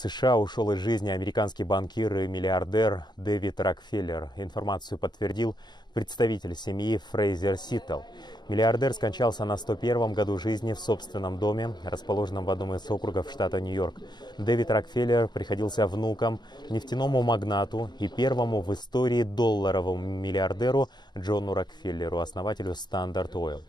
США ушел из жизни американский банкир и миллиардер Дэвид Рокфеллер. Информацию подтвердил представитель семьи Фрейзер Ситтл. Миллиардер скончался на 101-м году жизни в собственном доме, расположенном в одном из округов штата Нью-Йорк. Дэвид Рокфеллер приходился внуком нефтяному магнату и первому в истории долларовому миллиардеру Джону Рокфеллеру, основателю Standard Oil.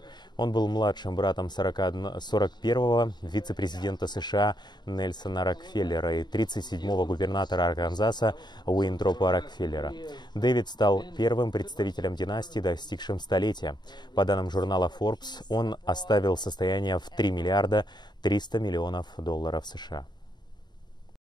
Он был младшим братом 41-го вице-президента США Нельсона Рокфеллера и 37-го губернатора Арканзаса Уинтропа Рокфеллера. Дэвид стал первым представителем династии, достигшим столетия. По данным журнала Forbes, он оставил состояние в 3 миллиарда 300 миллионов долларов США.